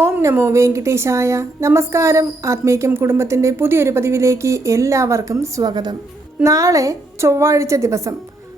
ഓം നമോ വെങ്കിട്ടേശായ. നമസ്കാരം. ആത്മീക്യം കുടുംബത്തിന്റെ പുതിയൊരു പതിവിലേക്ക് എല്ലാവർക്കും സ്വാഗതം. നാളെ ചൊവ്വാഴ്ച ദിവസം.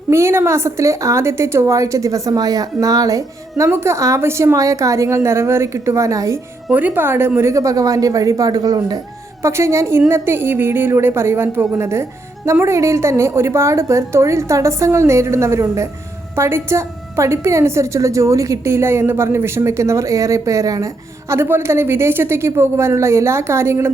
മീനമാസത്തിലെ ആദ്യത്തെ ചൊവ്വാഴ്ച ദിവസമായ നാളെ നമുക്ക് ആവശ്യമായ കാര്യങ്ങൾ നിറവേറി കിട്ടുവാനായി ഒരുപാട് മുരുക ഭഗവാന്റെ വഴിപാടുകളുണ്ട്. പക്ഷേ ഞാൻ ഇന്നത്തെ ഈ വീഡിയോയിലൂടെ പറയുവാൻ പോകുന്നത് നമ്മുടെ ഇടയിൽ തന്നെ ഒരുപാട് പേർ തൊഴിൽ തടസ്സങ്ങൾ നേരിടുന്നവരുണ്ട്. പഠിച്ച പഠിപ്പിനനുസരിച്ചുള്ള ജോലി കിട്ടിയില്ല എന്ന് പറഞ്ഞ് വിഷമിക്കുന്നവർ ഏറെ പേരാണ്. അതുപോലെ തന്നെ വിദേശത്തേക്ക് പോകുവാനുള്ള എല്ലാ കാര്യങ്ങളും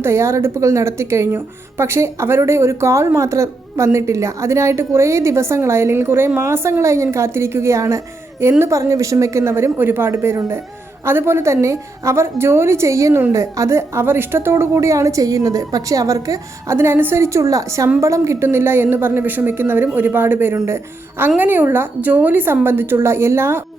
തയ്യാറെടുപ്പുകൾ നടത്തി കഴിഞ്ഞു. പക്ഷേ അവരുടെ ഒരു കോൾ മാത്രം വന്നിട്ടില്ല. അതിനായിട്ട് കുറേ ദിവസങ്ങളായി അല്ലെങ്കിൽ കുറേ മാസങ്ങളായി ഞാൻ കാത്തിരിക്കുകയാണ് എന്ന് പറഞ്ഞ് വിഷമിക്കുന്നവരും ഒരുപാട് പേരുണ്ട്. അതുപോലെ തന്നെ അവർ ജോലി ചെയ്യുന്നുണ്ട്. അത് അവർ ഇഷ്ടത്തോടു കൂടിയാണ് ചെയ്യുന്നത്. പക്ഷെ അവർക്ക് അതിനനുസരിച്ചുള്ള ശമ്പളം കിട്ടുന്നില്ല എന്ന് പറഞ്ഞ് വിഷമിക്കുന്നവരും ഒരുപാട് പേരുണ്ട്. അങ്ങനെയുള്ള ജോലി സംബന്ധിച്ചുള്ള എല്ലാ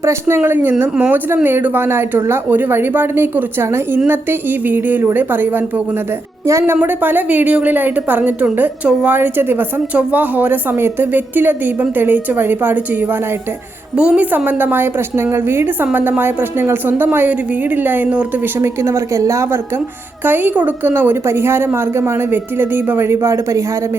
പ്രശ്നങ്ങളിൽ നിന്നും മോചനം നേടുവാനായിട്ടുള്ള ഒരു വഴിപാടിനെക്കുറിച്ചാണ് ഇന്നത്തെ ഈ വീഡിയോയിലൂടെ പറയുവാൻ പോകുന്നത്. ഞാൻ നമ്മുടെ പല വീഡിയോകളിലായിട്ട് പറഞ്ഞിട്ടുണ്ട് ചൊവ്വാഴ്ച ദിവസം ചൊവ്വാ ഹോര സമയത്ത് വെറ്റില ദീപം തെളിയിച്ച് വഴിപാട് ചെയ്യുവാനായിട്ട്. ഭൂമി സംബന്ധമായ പ്രശ്നങ്ങൾ വീട് സംബന്ധമായ പ്രശ്നങ്ങൾ സ്വന്തമായ ഒരു വീടില്ല എന്നോർത്ത് വിഷമിക്കുന്നവർക്ക് എല്ലാവർക്കും കൈ കൊടുക്കുന്ന ഒരു പരിഹാര മാർഗമാണ് വെറ്റില ദീപ വഴിപാട് പരിഹാരം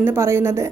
എന്ന് പറയുന്നത്.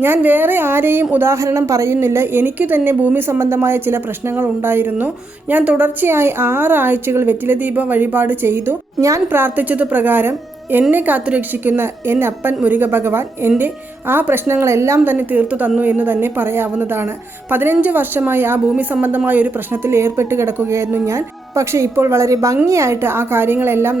ഞാൻ വേറെ ആരെയും ഉദാഹരണം പറയുന്നില്ല. എനിക്ക് തന്നെ ഭൂമി സംബന്ധമായ ചില പ്രശ്നങ്ങൾ ഉണ്ടായിരുന്നു. ഞാൻ തുടർച്ചയായി ആറ് ആഴ്ചകൾ വെറ്റില ദീപ വഴിപാട് ചെയ്തു. ഞാൻ പ്രാർത്ഥിച്ചത് പ്രകാരം എന്നെ കാത്തുരക്ഷിക്കുന്ന എന്റെ അപ്പൻ മുരുക ഭഗവാൻ എന്റെ ആ പ്രശ്നങ്ങളെല്ലാം തന്നെ തീർത്തു തന്നു എന്ന് തന്നെ പറയാവുന്നതാണ്. പതിനഞ്ച് വർഷമായി ആ ഭൂമി സംബന്ധമായ ഒരു പ്രശ്നത്തിൽ ഏർപ്പെട്ട് കിടക്കുകയായിരുന്നു ഞാൻ. പക്ഷേ ഇപ്പോൾ വളരെ ഭംഗിയായിട്ട് ആ കാര്യങ്ങളെല്ലാം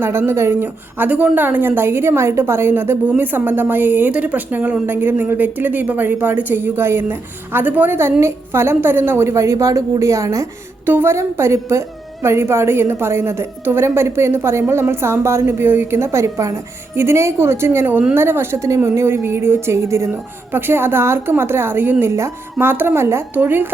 നടന്നു കഴിഞ്ഞു. അതുകൊണ്ടാണ് ഞാൻ ധൈര്യമായിട്ട് പറയുന്നത് ഭൂമി സംബന്ധമായ ഏതൊരു പ്രശ്നങ്ങൾ ഉണ്ടെങ്കിലും നിങ്ങൾ വെറ്റില ദീപ വഴിപാട് ചെയ്യുക എന്ന്. അതുപോലെ തന്നെ ഫലം തരുന്ന ഒരു വഴിപാട് കൂടിയാണ് തുവരം പരിപ്പ് വഴിപാട് എന്ന് പറയുന്നത്. തുവരം പരിപ്പ് എന്ന് പറയുമ്പോൾ നമ്മൾ സാമ്പാറിന് ഉപയോഗിക്കുന്ന പരിപ്പാണ്. ഇതിനെക്കുറിച്ചും ഞാൻ ഒന്നര വർഷത്തിന് മുന്നേ ഒരു വീഡിയോ ചെയ്തിരുന്നു. പക്ഷേ അത് ആർക്കും അത്ര അറിയുന്നില്ല. മാത്രമല്ല തൊഴിൽ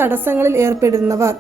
തടസ്സങ്ങളിൽ ഏർപ്പെടുന്നവർ.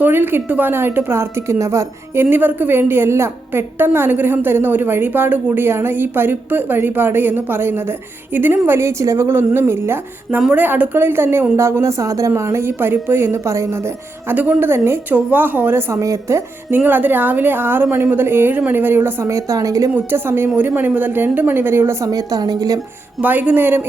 തൊഴിൽ കിട്ടുവാനായിട്ട് പ്രാർത്ഥിക്കുന്നവർ എന്നിവർക്ക് വേണ്ടിയെല്ലാം പെട്ടെന്ന് അനുഗ്രഹം തരുന്ന ഒരു വഴിപാട് കൂടിയാണ് ഈ പരിപ്പ് വഴിപാട് എന്ന് പറയുന്നത്. ഇതിനും വലിയ ചിലവുകളൊന്നുമില്ല. നമ്മുടെ അടുക്കളയിൽ തന്നെ ഉണ്ടാകുന്ന സാധനമാണ് ഈ പരിപ്പ് എന്ന് പറയുന്നത്. അതുകൊണ്ട് തന്നെ ചൊവ്വ ഹോര സമയത്ത് നിങ്ങൾ അത് രാവിലെ ആറ് മണി മുതൽ ഏഴ് മണി വരെയുള്ള സമയത്താണെങ്കിലും ഉച്ച സമയം ഒരു മണി മുതൽ രണ്ട് മണി വരെയുള്ള സമയത്താണെങ്കിലും വൈകുന്നേരം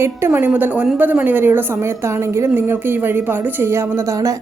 എട്ട് മണി മുതൽ ഒൻപത് മണി വരെയുള്ള സമയത്താണെങ്കിലും നിങ്ങൾക്ക് ഈ വഴിപാട് ചെയ്യാവുന്നതാണ്.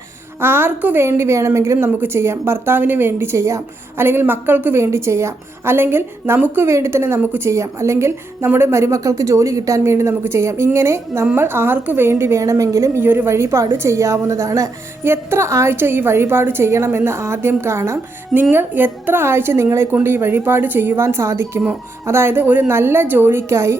ആർക്കു വേണ്ടി വേണമെങ്കിലും നമുക്ക് ചെയ്യാം. ഭർത്താവിന് വേണ്ടി ചെയ്യാം. അല്ലെങ്കിൽ മക്കൾക്ക് വേണ്ടി ചെയ്യാം. അല്ലെങ്കിൽ നമുക്ക് വേണ്ടി തന്നെ നമുക്ക് ചെയ്യാം. അല്ലെങ്കിൽ നമ്മുടെ മരുമക്കൾക്ക് ജോലി കിട്ടാൻ വേണ്ടി നമുക്ക് ചെയ്യാം. ഇങ്ങനെ നമ്മൾ ആർക്കു വേണ്ടി വേണമെങ്കിലും ഈ ഒരു വഴിപാട് ചെയ്യാവുന്നതാണ്. എത്ര ആഴ്ച ഈ വഴിപാട് ചെയ്യണമെന്ന് ആദ്യം കാണാം. നിങ്ങൾ എത്ര ആഴ്ച നിങ്ങളെ കൊണ്ട് ഈ വഴിപാട് ചെയ്യുവാൻ സാധിക്കുമോ? അതായത് ഒരു നല്ല ജോലിക്കായി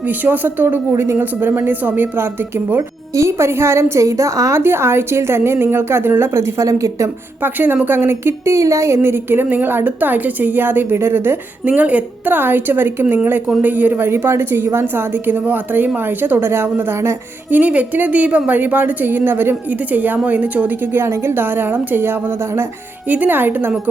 വിശ്വാസത്തോടു കൂടി നിങ്ങൾ സുബ്രഹ്മണ്യ സ്വാമിയെ പ്രാർത്ഥിക്കുമ്പോൾ ഈ പരിഹാരം ചെയ്ത് ആദ്യ ആഴ്ചയിൽ തന്നെ നിങ്ങൾക്ക് അതിനുള്ള പ്രതിഫലം കിട്ടും. പക്ഷേ നമുക്ക് അങ്ങനെ കിട്ടിയില്ല എന്നിരിക്കലും നിങ്ങൾ അടുത്ത ആഴ്ച ചെയ്യാതെ വിടരുത്. നിങ്ങൾ എത്ര ആഴ്ച വരയ്ക്കും നിങ്ങളെ കൊണ്ട് ഈ ഒരു വഴിപാട് ചെയ്യുവാൻ സാധിക്കുന്നുവോ അത്രയും ആഴ്ച തുടരാവുന്നതാണ്. ഇനി വെറ്റില ദീപം വഴിപാട് ചെയ്യുന്നവരും ഇത് ചെയ്യാമോ എന്ന് ചോദിക്കുകയാണെങ്കിൽ ധാരാളം ചെയ്യാവുന്നതാണ്. ഇതിനായിട്ട് നമുക്ക്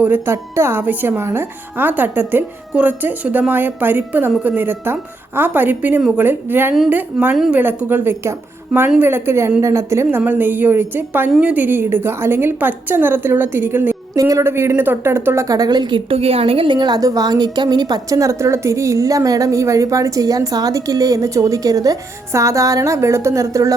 ഒരു തട്ട് ആവശ്യമാണ്. ആ തട്ടത്തിൽ കുറച്ച് ശുദ്ധമായ പരിപ്പ് നമുക്ക് നിരത്താം. ആ പരിപ്പിന് മുകളിൽ രണ്ട് മൺവിളക്കുകൾ വെക്കാം. മൺവിളക്ക് രണ്ടെണ്ണത്തിലും നമ്മൾ നെയ്യൊഴിച്ച് പഞ്ഞുതിരി ഇടുക. അല്ലെങ്കിൽ പച്ച നിറത്തിലുള്ള തിരികൾ നിങ്ങളുടെ വീടിന് തൊട്ടടുത്തുള്ള കടകളിൽ കിട്ടുകയാണെങ്കിൽ നിങ്ങൾ അത് വാങ്ങിക്കാം. ഇനി പച്ച നിറത്തിലുള്ള തിരി ഇല്ല മേഡം. ഈ വഴിപാട് ചെയ്യാൻ സാധിക്കില്ലേ എന്ന് ചോദിക്കരുത്. സാധാരണ വെളുത്ത നിറത്തിലുള്ള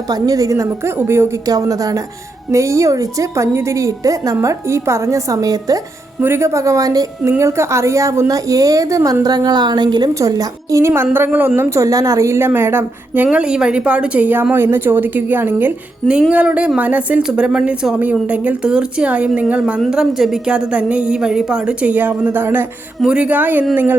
പഞ്ഞുതിരി നമുക്ക് ഉപയോഗിക്കാവുന്നതാണ്. നെയ്യൊഴിച്ച് പഞ്ഞുതിരിയിട്ട് നമ്മൾ ഈ പറഞ്ഞ സമയത്ത് മുരുക ഭഗവാന്റെ നിങ്ങൾക്ക് അറിയാവുന്ന ഏത് മന്ത്രങ്ങളാണെങ്കിലും ചൊല്ലാം. ഇനി മന്ത്രങ്ങളൊന്നും ചൊല്ലാൻ അറിയില്ല മേഡം. ഞങ്ങൾ ഈ വഴിപാട് ചെയ്യാമോ എന്ന് ചോദിക്കുകയാണെങ്കിൽ നിങ്ങളുടെ മനസ്സിൽ സുബ്രഹ്മണ്യ സ്വാമി ഉണ്ടെങ്കിൽ തീർച്ചയായും നിങ്ങൾ മന്ത്രം ജപിക്കാതെ തന്നെ ഈ വഴിപാട് ചെയ്യാവുന്നതാണ്. മുരുക എന്ന് നിങ്ങൾ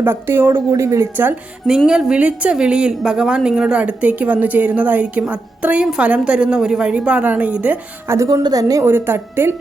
ഭക്തിയോടുകൂടി വിളിച്ചാൽ നിങ്ങൾ വിളിച്ച വിളിയിൽ ഭഗവാൻ നിങ്ങളുടെ അടുത്തേക്ക് വന്നു ചേരുന്നതായിരിക്കും. അത്രയും ഫലം തരുന്ന ഒരു വഴിപാടാണ് ഇത്. അതുകൊണ്ട് തന്നെ ഒരു തട്ടിൽ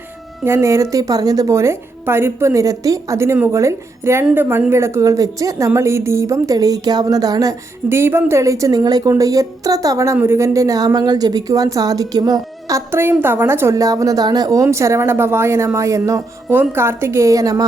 ഞാൻ നേരത്തെ പറഞ്ഞതുപോലെ പരിപ്പ് നിരത്തി അതിനു മുകളിൽ രണ്ട് മൺവിളക്കുകൾ വെച്ച് നമ്മൾ ഈ ദീപം തെളിയിക്കാവുന്നതാണ്. ദീപം തെളിയിച്ച് നിങ്ങളെ കൊണ്ട് എത്ര തവണ മുരുകന്റെ നാമങ്ങൾ ജപിക്കുവാൻ സാധിക്കുമോ? അത്രയും തവണ ചൊല്ലാവുന്നതാണ്. ഓം ശരവണ ഭവായനമ എന്നോ ഓം കാർത്തികേയ നമ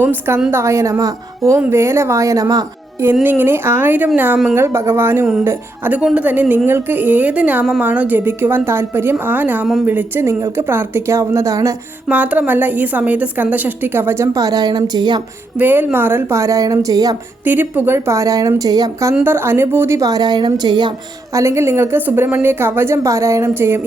ഓം സ്കന്ദായ നമ ഓം വേലവായ നമ. എന്നിങ്ങനെ ആയിരം നാമങ്ങൾ ഭഗവാനുണ്ട് അതുകൊണ്ട് തന്നെ നിങ്ങൾക്ക് ഏത് നാമമാണോ ജപിക്കുവാൻ താല്പര്യം ആ നാമം വിളിച്ച് നിങ്ങൾക്ക് പ്രാർത്ഥിക്കാവുന്നതാണ്. മാത്രമല്ല ഈ സമയത്ത് സ്കന്ധഷഷ്ടി കവചം പാരായണം ചെയ്യാം വേൽമാറൽ പാരായണം ചെയ്യാം തിരുപ്പുകൾ പാരായണം ചെയ്യാം കന്തർ അനുഭൂതി പാരായണം ചെയ്യാം. അല്ലെങ്കിൽ നിങ്ങൾക്ക് സുബ്രഹ്മണ്യ കവചം പാരായണം ചെയ്യാം.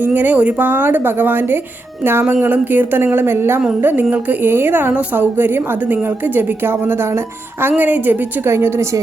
ഇങ്ങനെ ഒരുപാട് ഭഗവാന്റെ നാമങ്ങളും കീർത്തനങ്ങളും എല്ലാം ഉണ്ട്. നിങ്ങൾക്ക് ഏതാണോ സൗകര്യം അത് നിങ്ങൾക്ക് ജപിക്കാവുന്നതാണ്. അങ്ങനെ ജപിച്ചു കഴിഞ്ഞതിന് ശേഷം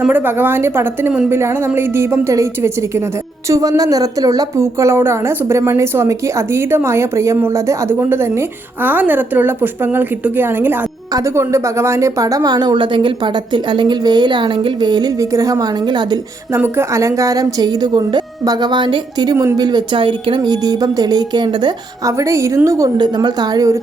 നമ്മുടെ ഭഗവാന്റെ പടത്തിന് മുൻപിലാണ് നമ്മൾ ഈ ദീപം തെളിയിച്ചു വെച്ചിരിക്കുന്നത്. ചുവന്ന നിറത്തിലുള്ള പൂക്കളോടാണ് സുബ്രഹ്മണ്യ സ്വാമിക്ക് അതീതമായ പ്രിയമുള്ളത്. അതുകൊണ്ട് തന്നെ ആ നിറത്തിലുള്ള പുഷ്പങ്ങൾ കിട്ടുകയാണെങ്കിൽ അതുകൊണ്ട് ഭഗവാന്റെ പടമാണ് ഉള്ളതെങ്കിൽ പടത്തിൽ അല്ലെങ്കിൽ വേലാണെങ്കിൽ വേലിൽ വിഗ്രഹമാണെങ്കിൽ അതിൽ നമുക്ക് അലങ്കാരം ചെയ്തുകൊണ്ട് ഭഗവാന്റെ തിരുമുൻപിൽ വെച്ചായിരിക്കണം ഈ ദീപം തെളിയിക്കേണ്ടത്. അവിടെ ഇരുന്നു കൊണ്ട് നമ്മൾ താഴെ ഒരു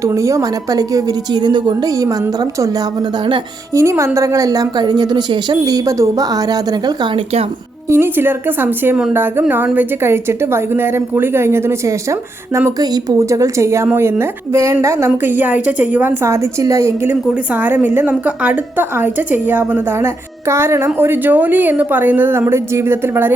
തുണിയോ മനപ്പലകയോ വിരിച്ച് ഇരുന്നു കൊണ്ട് ഈ മന്ത്രം ചൊല്ലാവുന്നതാണ്. ഇനി മന്ത്രങ്ങളെല്ലാം കഴിഞ്ഞതിനു ശേഷം ദീപധൂപ ആരാധനകൾ കാണിക്കാം. ഇനി ചിലർക്ക് സംശയമുണ്ടാകും. നോൺ വെജ് കഴിച്ചിട്ട് വൈകുന്നേരം കുളി കഴിഞ്ഞതിനു ശേഷം നമുക്ക് ഈ പൂജകൾ ചെയ്യാമോ എന്ന്. വേണ്ട നമുക്ക് ഈ ആഴ്ച ചെയ്യുവാൻ സാധിച്ചില്ല എങ്കിലും കൂടി സാരമില്ല. നമുക്ക് അടുത്ത ആഴ്ച ചെയ്യാവുന്നതാണ്. കാരണം ഒരു ജോലി എന്ന് പറയുന്നത് നമ്മുടെ ജീവിതത്തിൽ വളരെ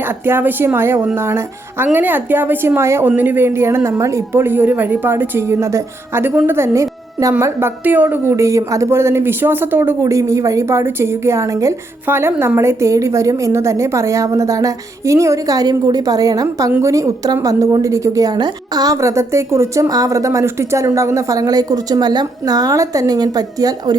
അത്യാവശ്യമായ ഒന്നാണ്. അങ്ങനെ അത്യാവശ്യമായ ഒന്നിനു വേണ്ടിയാണ് നമ്മൾ ഇപ്പോൾ ഈ ഒരു വഴിപാട് ചെയ്യുന്നത്. അതുകൊണ്ട് തന്നെ നമ്മൾ ഭക്തിയോടുകൂടിയും അതുപോലെ തന്നെ വിശ്വാസത്തോടു കൂടിയും ഈ വഴിപാട് ചെയ്യുകയാണെങ്കിൽ ഫലം നമ്മളെ തേടി വരും എന്ന് തന്നെ പറയാവുന്നതാണ്. ഇനി ഒരു കാര്യം കൂടി പറയണം. പങ്കുനി ഉത്രം വന്നുകൊണ്ടിരിക്കുകയാണ്. ആ വ്രതത്തെക്കുറിച്ചും ആ വ്രതം അനുഷ്ഠിച്ചാൽ ഉണ്ടാകുന്ന ഫലങ്ങളെക്കുറിച്ചുമെല്ലാം നാളെ തന്നെ ഞാൻ പറ്റിയാൽ ഒരു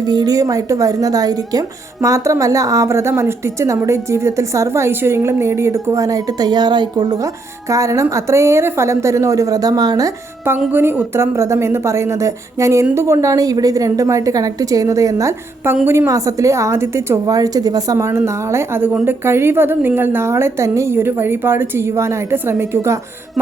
വീഡിയോയുമായിട്ട് വരുന്നതായിരിക്കും. മാത്രമല്ല ആ വ്രതം അനുഷ്ഠിച്ച് നമ്മുടെ ജീവിതത്തിൽ സർവ ഐശ്വര്യങ്ങളും നേടിയെടുക്കുവാനായിട്ട് തയ്യാറായിക്കൊള്ളുക. കാരണം അത്രയേറെ ഫലം തരുന്ന ഒരു വ്രതമാണ് പങ്കുനി ഉത്രം വ്രതം എന്ന് പറയുന്നത്. ഞാൻ എന്തുകൊണ്ടാണ് ഇവിടെ ഇത് രണ്ടുമായിട്ട് കണക്ട് ചെയ്യുന്നത് എന്നാൽ പങ്കുനി മാസത്തിലെ ആദ്യത്തെ ചൊവ്വാഴ്ച ദിവസമാണ് നാളെ. അതുകൊണ്ട് കഴിവതും നിങ്ങൾ നാളെ തന്നെ ഈ ഒരു വഴിപാട് ചെയ്യുവാനായിട്ട് ശ്രമിക്കുക.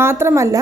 മാത്രമല്ല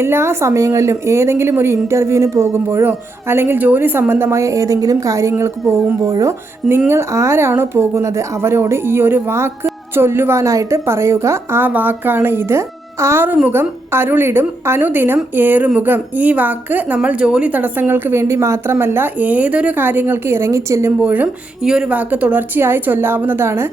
എല്ലാ സമയങ്ങളിലും ഏതെങ്കിലും ഒരു ഇന്റർവ്യൂവിന് പോകുമ്പോഴോ അല്ലെങ്കിൽ ജോലി സംബന്ധമായ ഏതെങ്കിലും കാര്യങ്ങൾക്ക് പോകുമ്പോഴോ നിങ്ങൾ ആരാണോ പോകുന്നത് അവരോട് ഈ ഒരു വാക്ക് ചൊല്ലുവാനായിട്ട് പറയുക. ആ വാക്കാണ് ഇത്. ആറുമുഖം അരുളിടും അനുദിനം ഏറുമുഖം. ഈ വാക്ക് നമ്മൾ ജോലി തടസ്സങ്ങൾക്ക് വേണ്ടി മാത്രമല്ല ഏതൊരു കാര്യങ്ങൾക്ക് ഇറങ്ങിച്ചെല്ലുമ്പോഴും ഈ ഒരു വാക്ക് തുടർച്ചയായി ചൊല്ലാവുന്നതാണ്.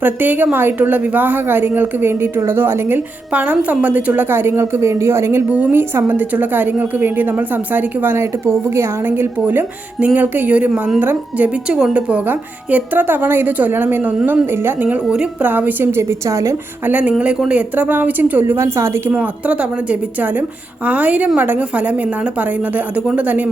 പ്രത്യേകമായിട്ടുള്ള വിവാഹ കാര്യങ്ങൾക്ക് വേണ്ടിയിട്ടുള്ളതോ അല്ലെങ്കിൽ പണം സംബന്ധിച്ചുള്ള കാര്യങ്ങൾക്ക് വേണ്ടിയോ അല്ലെങ്കിൽ ഭൂമി സംബന്ധിച്ചുള്ള കാര്യങ്ങൾക്ക് വേണ്ടി നമ്മൾ സംസാരിക്കുവാനായിട്ട് പോവുകയാണെങ്കിൽ പോലും നിങ്ങൾക്ക് ഈ ഒരു മന്ത്രം ജപിച്ചു കൊണ്ടുപോകാം എത്ര തവണ ഇത് ചൊല്ലണമെന്നൊന്നും ഇല്ല. നിങ്ങൾ ഒരു പ്രാവശ്യം ജപിച്ചാലും അല്ല നിങ്ങളെക്കൊണ്ട് എത്ര പ്രാവശ്യം ചൊല്ലുവാൻ സാധിക്കുമോ അത്ര തവണ ജപിച്ചാലും ആയിരം മടങ്ങ് ഫലം എന്നാണ് പറയുന്നത്. അതുകൊണ്ട് തന്നെ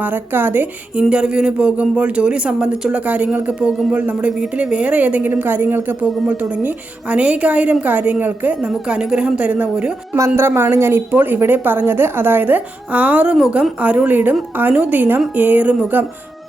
മറക്കാതെ ഇന്റർവ്യൂവിന് പോകുമ്പോൾ ജോലി സംബന്ധിച്ചുള്ള കാര്യങ്ങൾക്ക് പോകുമ്പോൾ നമ്മുടെ വീട്ടിൽ വേറെ ഏതെങ്കിലും കാര്യങ്ങൾക്ക് പോകുമ്പോൾ തുടങ്ങി അനേകായിരം കാര്യങ്ങൾക്ക് നമുക്ക് അനുഗ്രഹം തരുന്ന ഒരു മന്ത്രമാണ് ഞാൻ ഇപ്പോൾ ഇവിടെ പറഞ്ഞത്. അതായത് ആറുമുഖം അരുളിടും അനുദിനം ഏറുമുഖം.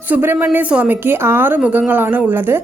സുബ്രഹ്മണ്യ സ്വാമിക്ക് ആറ് മുഖങ്ങളാണ് ഉള്ളത്.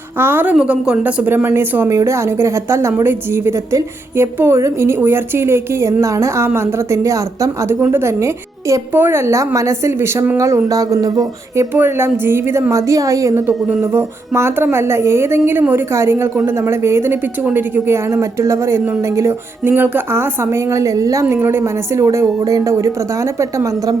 ആറ് മുഖം കൊണ്ട സുബ്രഹ്മണ്യ സ്വാമിയുടെ അനുഗ്രഹത്താൽ നമ്മുടെ ജീവിതത്തിൽ എപ്പോഴും ഇനി ഉയർച്ചയിലേക്ക് എന്നാണ് ആ മന്ത്രത്തിന്റെ അർത്ഥം. അതുകൊണ്ട് തന്നെ എപ്പോഴെല്ലാം മനസ്സിൽ വിഷമങ്ങൾ ഉണ്ടാകുന്നുവോ എപ്പോഴെല്ലാം ജീവിതം മതിയായി എന്ന് തോന്നുന്നുവോ മാത്രമല്ല ഏതെങ്കിലും ഒരു കാര്യങ്ങൾ കൊണ്ട് നമ്മളെ വേദനിപ്പിച്ചുകൊണ്ടിരിക്കുകയാണ് മറ്റുള്ളവർ എന്നുണ്ടെങ്കിലോ നിങ്ങൾക്ക് ആ സമയങ്ങളിലെല്ലാം നിങ്ങളുടെ മനസ്സിലൂടെ ഓടേണ്ട ഒരു പ്രധാനപ്പെട്ട മന്ത്രം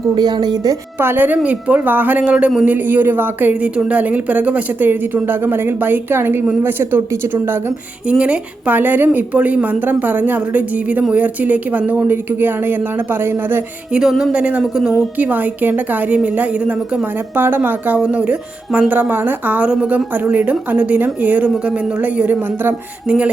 കൂടിയാണ് ഇത്. പലരും ഇപ്പോൾ വാഹനങ്ങളുടെ മുന്നിൽ ഈ ഒരു വാക്ക് എഴുതിയിട്ടുണ്ട് അല്ലെങ്കിൽ പിറകുവശത്ത് എഴുതിയിട്ടുണ്ടാകും അല്ലെങ്കിൽ ബൈക്കാണെങ്കിൽ മുൻവശത്ത് ഒട്ടിച്ചിട്ടുണ്ടാകും. ഇങ്ങനെ പലരും ഇപ്പോൾ ഈ മന്ത്രം പറഞ്ഞ് അവരുടെ ജീവിതം ഉയർച്ചയിലേക്ക് വന്നുകൊണ്ടിരിക്കുകയാണ് എന്നാണ് പറയുന്നത്. ഇതൊന്നും തന്നെ നമുക്ക് നോക്കി വായിക്കേണ്ട കാര്യമില്ല. ഇത് നമുക്ക് മനഃപ്പാടമാക്കാവുന്ന ഒരു മന്ത്രമാണ്. ആറുമുഖം അരുളിടും അനുദിനം ഏറുമുഖം എന്നുള്ള ഈ ഒരു മന്ത്രം. നിങ്ങൾ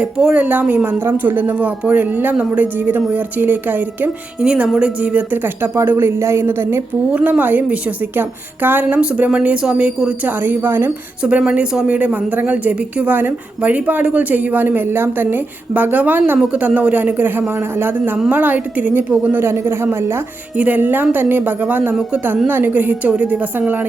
എപ്പോഴെല്ലാം ഈ മന്ത്രം ചൊല്ലുന്നുവോ അപ്പോഴെല്ലാം നമ്മുടെ ജീവിതം ഉയർച്ചയിലേക്കായിരിക്കും. ഇനി നമ്മുടെ ജീവിതത്തിൽ കഷ്ടപ്പാടുകളില്ല എന്ന് തന്നെ പൂർണമായും വിശ്വസിക്കാം. കാരണം സുബ്രഹ്മണ്യ സ്വാമിയെക്കുറിച്ച് അറിയുവാനും സുബ്രഹ്മണ്യ സ്വാമിയുടെ മന്ത്രങ്ങൾ ജപിക്കുവാനും വഴിപാടുകൾ ചെയ്യുവാനും എല്ലാം തന്നെ ഭഗവാൻ നമുക്ക് തന്ന ഒരു അനുഗ്രഹമാണ്. അല്ലാതെ നമ്മളായിട്ട് തിരിഞ്ഞു പോകുന്ന ഒരു അനുഗ്രഹമല്ല. ഇതെല്ലാം തന്നെ ഭഗവാൻ നമുക്ക് തന്ന് അനുഗ്രഹിച്ച ഒരു ദിവസങ്ങളാണ്.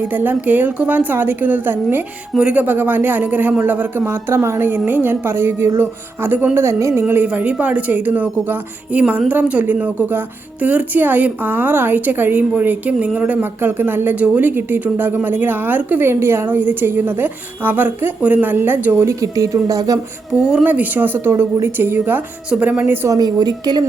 ഇതെല്ലാം കേൾക്കുവാൻ സാധിക്കുന്നത് തന്നെ മുരുക ഭഗവാന്റെ അനുഗ്രഹമുള്ളവർക്ക് മാത്രമാണ് എന്നേ ഞാൻ പറയുകയുള്ളൂ. അതുകൊണ്ട് തന്നെ നിങ്ങൾ ഈ വഴിപാട് ചെയ്തു നോക്കുക ഈ മന്ത്രം ചൊല്ലി നോക്കുക. തീർച്ചയായും ആറാഴ്ച കഴിയുമ്പോഴേക്കും നിങ്ങളുടെ മക്കൾക്ക് നല്ല ജോലി കിട്ടിയിട്ടുണ്ടാകും. അല്ലെങ്കിൽ ആർക്ക് വേണ്ടിയാണോ ഇത് ചെയ്യുന്നത് അവർക്ക് ഒരു നല്ല ജോലി കിട്ടിയിട്ടുണ്ടാകും. പൂർണ വിശ്വാസത്തോടു കൂടി ചെയ്യുക. സുബ്രഹ്മണ്യ സ്വാമി ഒരിക്കലും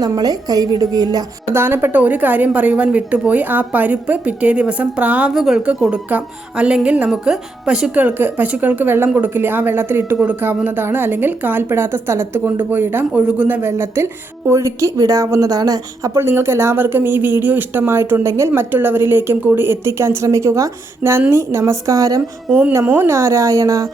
നമ്മളെ കൈവിടുകയില്ല. പ്രധാനപ്പെട്ട ഒരു കാര്യം പറയുവാൻ വിട്ടുപോയി. കൊണ്ടുപോയി ആ പരിപ്പ് പിറ്റേ ദിവസം പ്രാവുകൾക്ക് കൊടുക്കാം. അല്ലെങ്കിൽ നമുക്ക് പശുക്കൾക്ക് പശുക്കൾക്ക് വെള്ളം കൊടുക്കില്ലേ? ആ വെള്ളത്തിൽ ഇട്ട് കൊടുക്കാവുന്നതാണ്. അല്ലെങ്കിൽ കാൽപ്പെടാത്ത സ്ഥലത്ത് കൊണ്ടുപോയി ഇടാം ഒഴുകുന്ന വെള്ളത്തിൽ ഒഴുക്കി വിടാവുന്നതാണ്. അപ്പോൾ നിങ്ങൾക്ക് എല്ലാവർക്കും ഈ വീഡിയോ ഇഷ്ടമായിട്ടുണ്ടെങ്കിൽ മറ്റുള്ളവരിലേക്കും കൂടി എത്തിക്കാൻ ശ്രമിക്കുക. നന്ദി നമസ്കാരം. ഓം നമോ നാരായണ.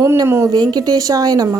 ഓം നമോ വെങ്കിട്ടേശായ നമ.